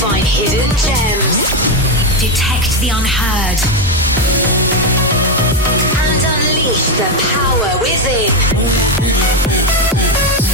find hidden gems, detect the unheard, and unleash the power within.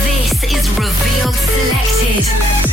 This is Revealed Selected,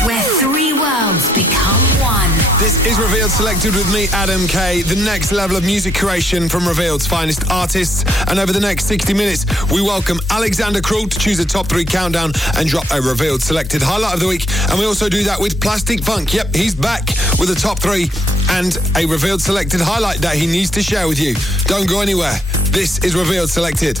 where three worlds become one. This is Revealed Selected with me, Adam K. The next level of music creation from Revealed's finest artists. And over the next 60 minutes, we welcome Alexander Krull to choose a top three countdown and drop a Revealed Selected highlight of the week. And we also do that with Plastic Funk. Yep, he's back with a top three and a Revealed Selected highlight that he needs to share with you. Don't go anywhere. This is Revealed Selected.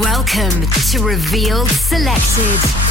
Welcome to Revealed Selected.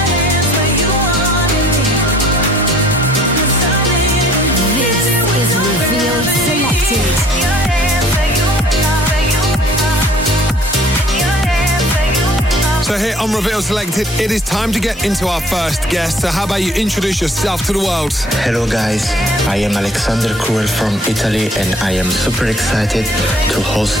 Selected, it is time to get into our first guest. So how about you introduce yourself to the world? Hello guys, I am Alexander Krull from Italy and I am super excited to host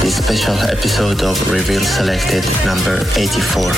this special episode of Reveal Selected number 84.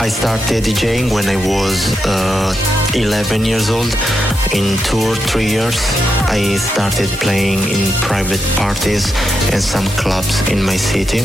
I started DJing when I was uh, 11 years old. In two or three years, I started playing in private parties and some clubs in my city.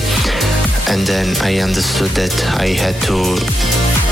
And then I understood that I had to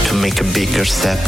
to make a bigger step.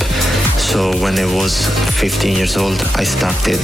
So when I was 15 years old, I started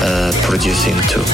uh, producing too.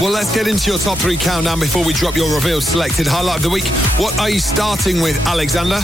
Well, let's get into your top three countdown before we drop your Reveal Selected highlight of the week. What are you starting with, Alexander?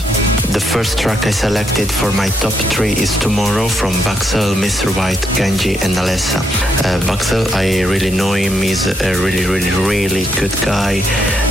The first track I selected for my top three is Tomorrow from Baxel, Mr. White, Genji, and Alessa. Uh, Baxel, I really know him. He's a really, really, really good guy,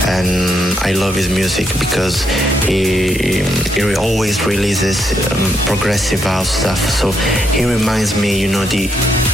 and I love his music because he, he always releases um, progressive house stuff. So he reminds me, you know, the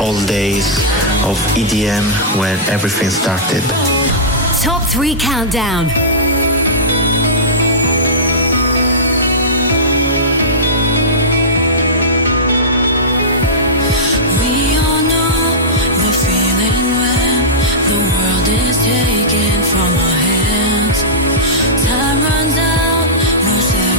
old days of EDM when everything started. Top 3 Countdown.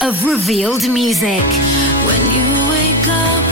Of revealed music. When you wake up,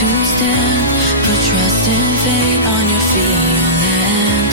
to stand. Put trust and faith on your feet.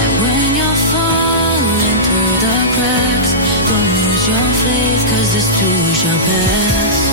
And when you're falling through the cracks, don't lose your faith, cause this too shall pass.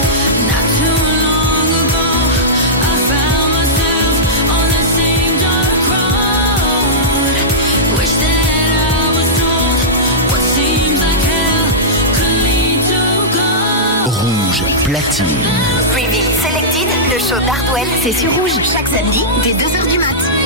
Reveal Selected, le show d'Hardwell, c'est sur Rouge. Chaque samedi, dès 2h du mat.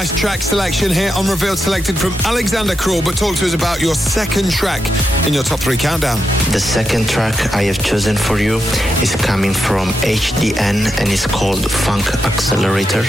Nice track selection here on Revealed Selected from Alexander Krull. But talk to us about your second track in your top three countdown. The second track I have chosen for you is coming from HDN and it's called Funk Accelerator.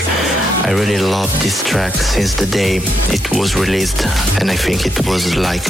I really love this track since the day it was released, and I think it was like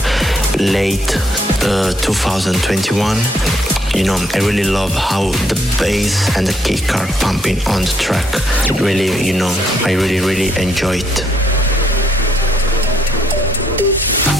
late uh, 2021 you know, I really love how the bass and the kick are pumping on the track. It really, you know, I really, really enjoy it.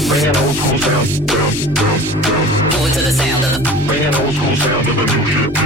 Bring an old school sound, down, down, down. Move to the sound of the. Bring an old school sound of the new shit.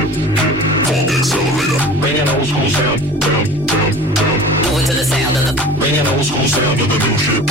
Funk accelerator. Bring an old school sound, down, down, down. Move to the sound of the. Bring an old school sound of the new shit.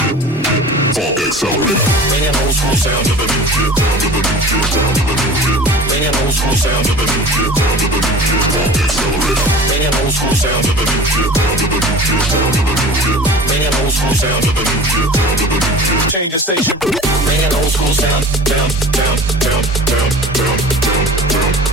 Funk accelerator. Bring an old school sound of the new shit, sound of the new shit, sound of the new shit. Bring an old school sound of the new shit, sound of the new shit, funk accelerator. Bring an old school sound of the new shit, sound of the new shit, sound of the new shit. Bring an old school sound of the new shit, sound of the new shit. Change the station. Bring an old school sound, down, down, down, down, down, down, down,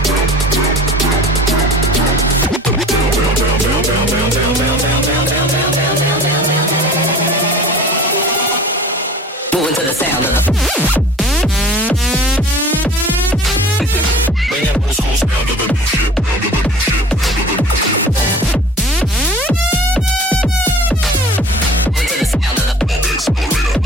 down, down.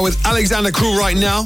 Alexander Krull right now,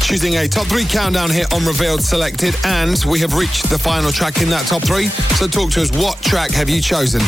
choosing a top three countdown here on Revealed Selected, and we have reached the final track in that top three. So talk to us, what track have you chosen?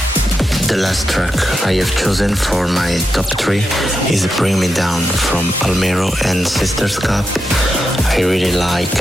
The last track I have chosen for my top three is Bring Me Down from Almero and Sisters Cup. I really like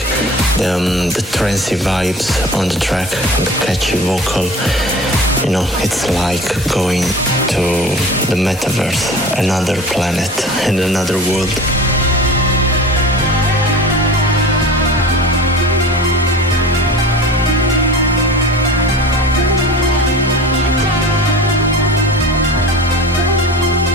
um, the trancy vibes on the track, the catchy vocal. You know, it's like going to the metaverse, another planet and another world.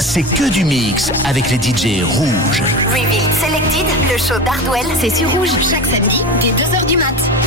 C'est que du mix avec les DJ rouges. Reveal Selected, le show d'Hardwell, c'est sur rouge. Chaque samedi, dès 2h du mat'.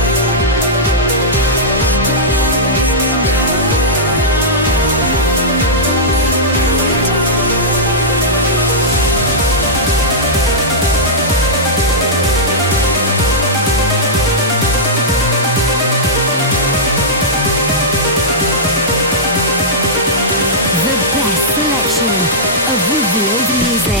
World Music.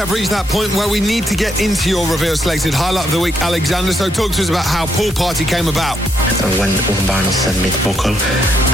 Have reached that point where we need to get into your reveal selected highlight of the week, Alexander. So talk to us about how Pool Party came about. Uh, when Urbano submit vocal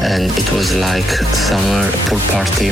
and it was like summer pool party,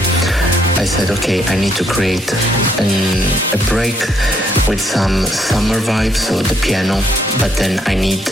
I said, okay, I need to create an, a break with some summer vibes, so the piano, but then I need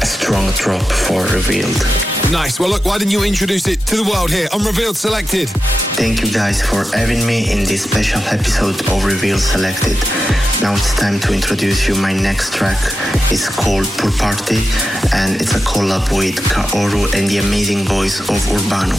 a strong drop for revealed. Nice. Well, look, why didn't you introduce it to the world here on Revealed Selected? Thank you guys for having me in this special episode of Revealed Selected. Now it's time to introduce you my next track. It's called Pool Party and it's a collab with Kaoru and the amazing voice of Urbano.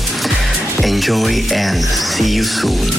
Enjoy and see you soon.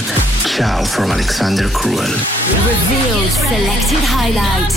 Ciao from Alexander Krull. Revealed selected highlight.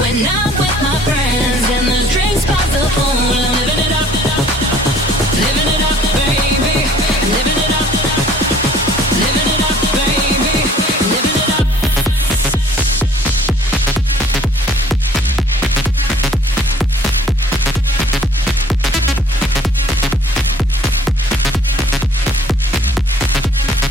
When I'm with my friends and the drinks by the pool. I'm living it up.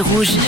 Rouge.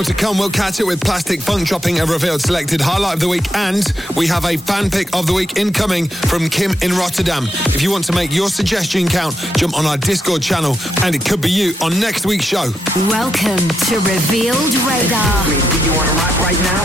Still to come, we'll catch it with Plastic Funk dropping a revealed selected highlight of the week, and we have a fan pick of the week incoming from Kim in Rotterdam. If you want to make your suggestion count, jump on our Discord channel, and it could be you on next week's show. Welcome to Revealed Radar. Do you wanna rock right now?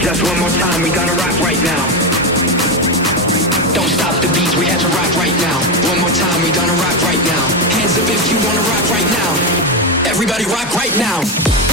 Just one more time, we gonna rock right now. Don't stop the beats, we have to rock right now. One more time, we gonna rock right now. Hands up if you wanna rock right now. Everybody rock right now.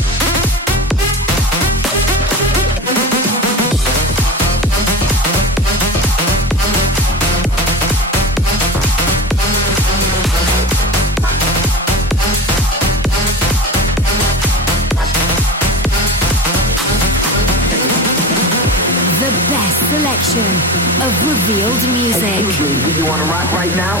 Music. Do you wanna rock right now?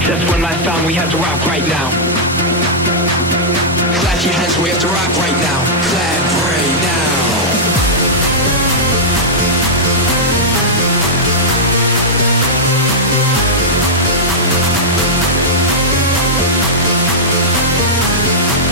Just one last time, we have to rock right now. Clap your hands, we have to rock right now. Clap right now.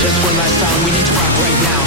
Just one last time, we need to rock right now.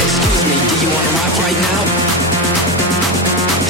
Excuse me, do you wanna rock right now?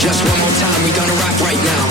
Just one more time, we gonna rock right now.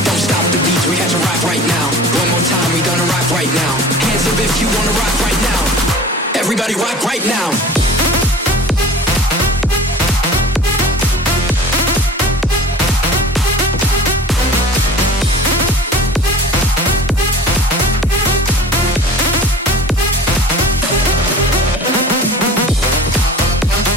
Don't stop the we to rock right now. One more time, we gonna rock right now. Hands up if you wanna rock right now. Everybody rock right now.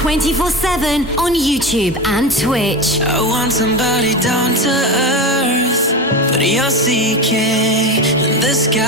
24 7 on YouTube and Twitch. I want somebody down to earth, but you're seeking in the sky.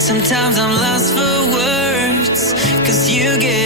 Sometimes I'm lost for words, cause you give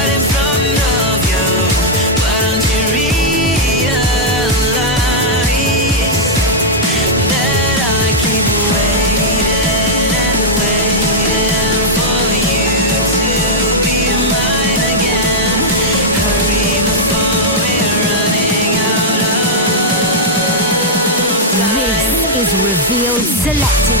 is Reveal Selected.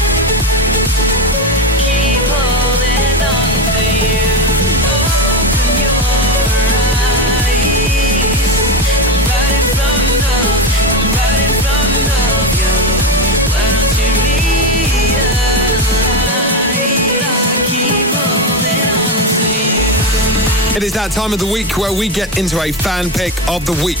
It is that time of the week where we get into a fan pick of the week.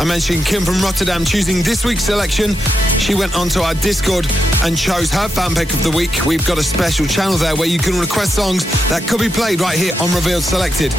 I mentioned Kim from Rotterdam choosing this week's selection. She went onto our Discord and chose her fan pick of the week. We've got a special channel there where you can request songs that could be played right here on Revealed Selected.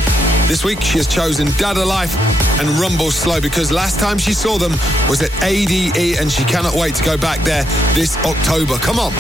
This week she has chosen Dada Life and Rumble Slow because last time she saw them was at ADE and she cannot wait to go back there this October. Come on.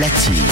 Platine.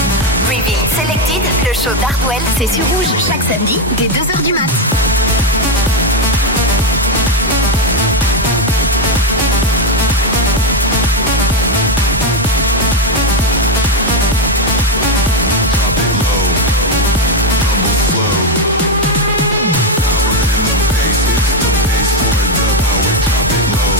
Reveal Selected, le show d'Hardwell, c'est sur Rouge chaque samedi dès 2h du mat.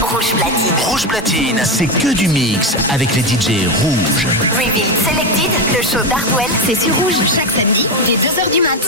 Rouge platine. Rouge platine, c'est que du mix avec les DJ rouges. Reveal Selected, le show d'Hardwell, c'est sur Rouge chaque samedi dès 2h du mat.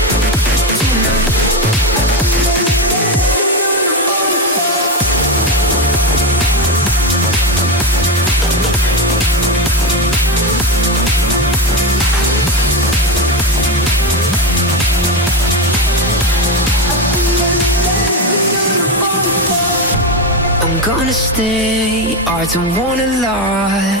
Don't wanna lie.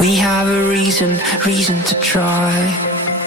We have a reason, reason to try.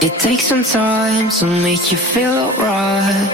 It takes some time to make you feel alright.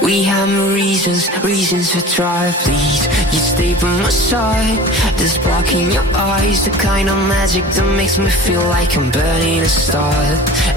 We have reasons, reasons to try. Please, you stay by my side. This block in your eyes, the kind of magic that makes me feel like I'm burning a star.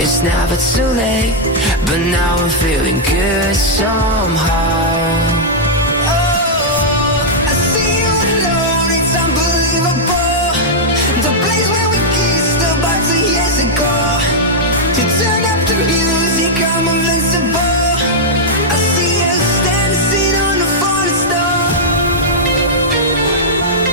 It's never too late, but now I'm feeling good somehow.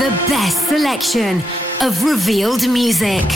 The best selection of revealed music.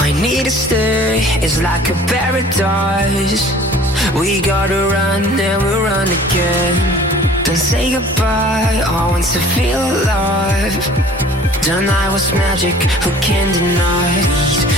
I need to stay, it's like a paradise. We gotta run and we'll run again. Don't say goodbye, I want to feel alive. The night was magic, who can deny? Please,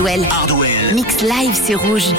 Hardwell. Hardwell. Mix live sur Rouge.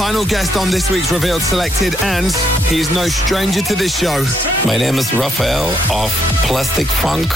Final guest on this week's Revealed Selected, and he's no stranger to this show. My name is Raphael of Plastic Funk,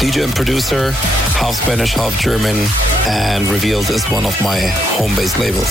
DJ and producer, half Spanish, half German, and Revealed is one of my home based labels.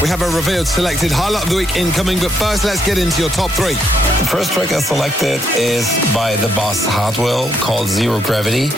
We have a Revealed Selected highlight of the week incoming, but first let's get into your top three. The first track I selected is by the boss Hardwell called Zero Gravity.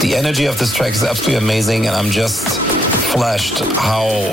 The energy of this track is absolutely amazing, and I'm just flashed how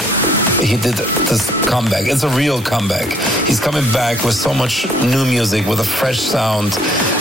he did this comeback. It's a real comeback. He's coming back with so much new music, with a fresh sound,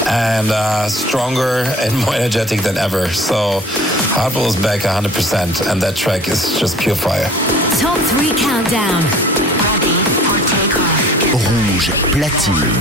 and uh, stronger and more energetic than ever. So Hardwell is back 100%, and that track is just pure fire. Top 3 countdown. Rouge platine.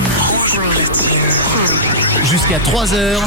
Jusqu'à 3h.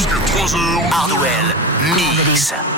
Hardwell Mix.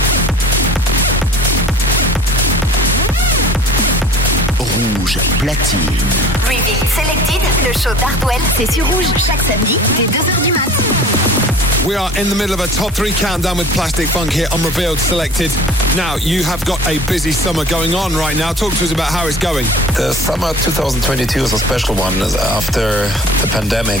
In the middle of a top three countdown with Plastic Funk here on Revealed Selected. Now, you have got a busy summer going on right now. Talk to us about how it's going. The summer 2022 is a special one. After the pandemic,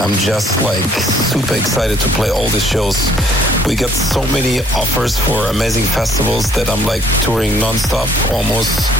I'm just like super excited to play all these shows. We get so many offers for amazing festivals that I'm like touring nonstop, almost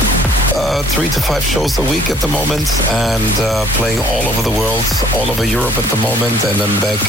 uh, three to five shows a week at the moment, and uh, playing all over the world, all over Europe at the moment, and then back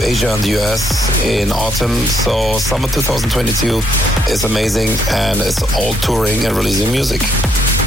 to Asia and the US in autumn. So summer 2022 is amazing, and it's all touring and releasing music.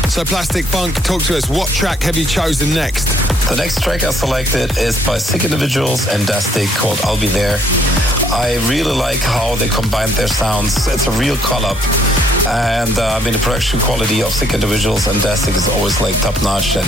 So, Plastic Funk, talk to us. What track have you chosen next? The next track I selected is by Sick Individuals and Dastic called I'll Be There. I really like how they combined their sounds. It's a real collab. And uh, I mean, the production quality of Sick Individuals and Dastic is always like top notch. And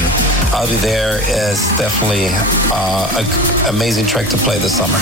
I'll Be There is definitely uh, an amazing track to play this summer.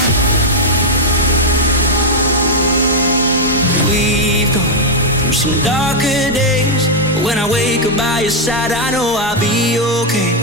We've gone through some darker days. When I wake up by your side, I know I'll be okay.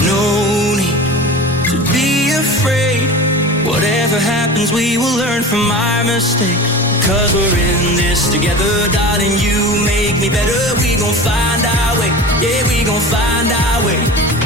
No need to be afraid. Whatever happens, we will learn from our mistakes. Cause we're in this together, darling. You make me better. We gon' find our way. Yeah, we gon' find our way.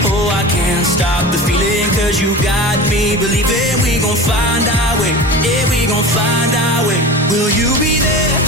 Oh, I can't stop the feeling. Cause you got me believing. We gon' find our way. Yeah, we gon' find our way. Will you be there?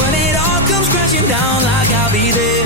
When it all comes crashing down, like I'll be there.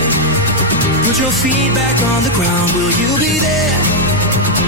Put your feet back on the ground. Will you be there?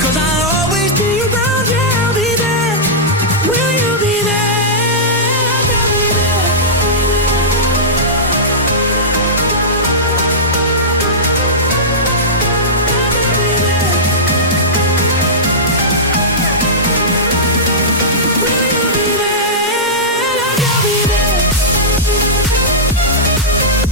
Cause I'll always be around.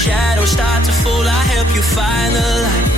Shadows start to fall, I help you find the light.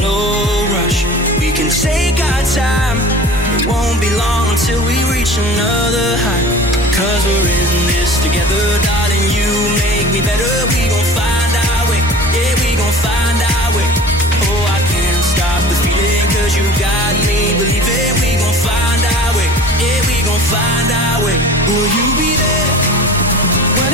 No rush, we can take our time.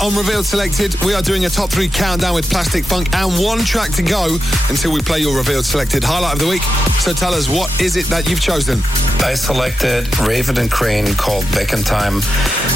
On Revealed Selected, we are doing a top three countdown with Plastic Funk and one track to go until we play your Revealed Selected highlight of the week. So tell us, what is it that you've chosen? I selected Raven and Kreyn called Back in Time.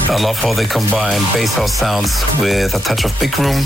I love how they combine bass house sounds with a touch of big room.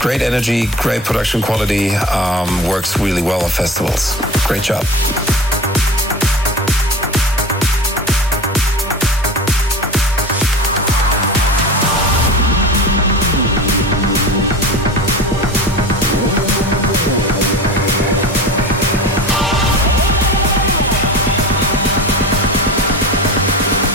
Great energy, great production quality, um, works really well on festivals. Great job.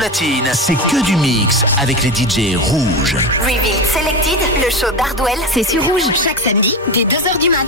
Platine, c'est que du mix avec les DJ rouges. Reveal Selected, le show d'Hardwell, c'est sur Rouge. Chaque samedi, dès 2h du mat.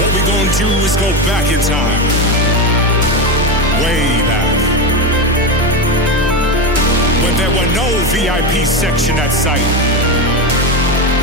What we gonna do is go back in time. Way back. When there were no VIP section at site.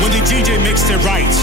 When the DJ mixed it right.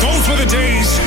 Those were the days.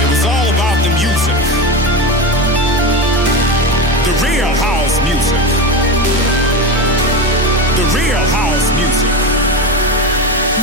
It was all about the music. The real house music. The real house music.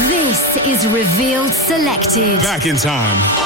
This is Revealed Selected. Back in time.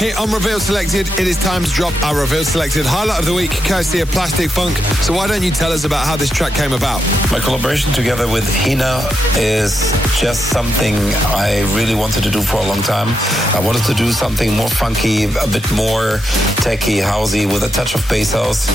Here on Reveal Selected, it is time to drop our Reveal Selected highlight of the week, courtesy of Plastic Funk. So why don't you tell us about how this track came about? My collaboration together with Hina is just something I really wanted to do for a long time. I wanted to do something more funky, a bit more techy, housey, with a touch of bass house.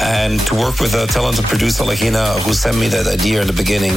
And to work with a talented producer like Hina, who sent me that idea in the beginning,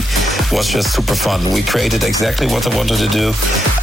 was just super fun. We created exactly what I wanted to do,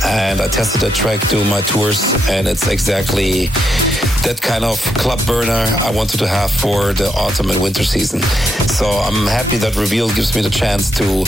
and I tested the track doing my tours, and it's exactly that kind of club burner I wanted to have for the autumn and winter season. So I'm happy that Reveal gives me the chance to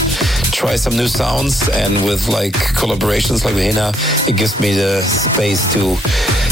try some new sounds and with like collaborations like with Hina, it gives me the space to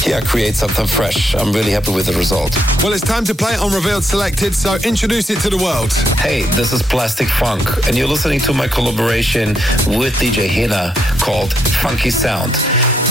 yeah, create something fresh. I'm really happy with the result. Well, it's time to play it on Revealed Selected, so introduce it to the world. Hey, this is Plastic Funk, and you're listening to my collaboration with DJ Hina called Funky Sound.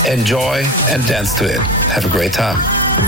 Enjoy and dance to it. Have a great time.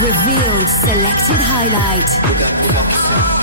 Revealed Selected Highlight.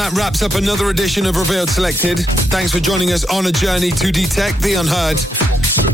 That wraps up another edition of Revealed Selected. Thanks for joining us on a journey to detect the unheard.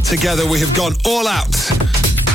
Together we have gone all out.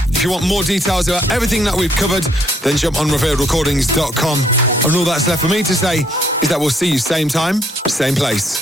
If you want more details about everything that we've covered, then jump on revealedrecordings.com. And all that's left for me to say is that we'll see you same time, same place.